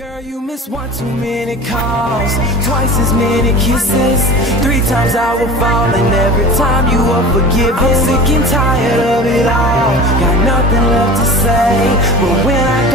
Girl, you miss one too many calls, twice as many kisses. Three times I will fall, and every time you are forgiven. I'm sick and tired of it all. Got nothing left to say, but when I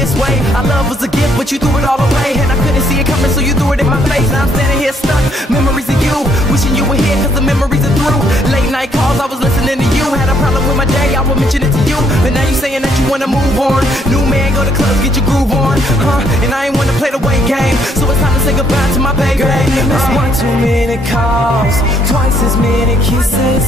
this way. Our love was a gift, but you threw it all away. And I couldn't see it coming, so you threw it in my face. Now I'm standing here stuck, memories of you. Wishing you were here, cause the memories are through. Late night calls, I was listening to you. Had a problem with my day, I would mention it to you. But now you saying that you wanna move on. New man, go to clubs, get your groove on. Huh? And I ain't wanna play the wait game. So it's time to say goodbye to my baby. Girl, Uh, one too many calls, twice as many kisses.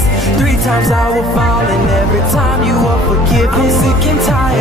Three times I will fall, and every time you were forgiven. I'm sick and tired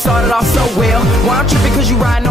started off so well. Why I'm tripping cause you riding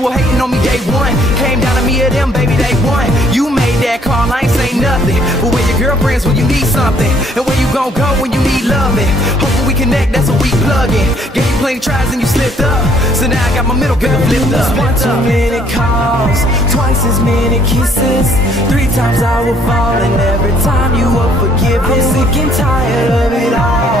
hating on me day one. Came down to me or them, baby, they won. You made that call, I ain't say nothing. But where your girlfriends when you need something? And where you gon' go when you need loving? Hopefully we connect, that's what we plugging. Gave you plenty tries and you slipped up. So now I got my middle girl flipped up. One too many calls, twice as many kisses. Three times I will fall, and every time you will forgive. I'm sick and tired of it all.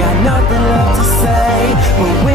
Got nothing left to say. But when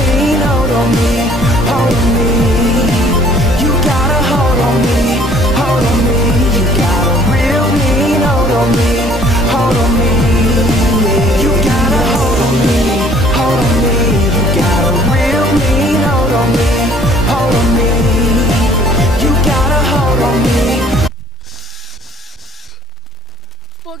You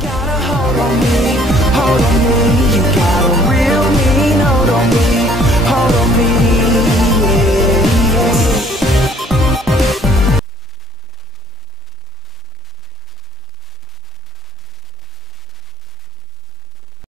gotta hold on me, hold on me.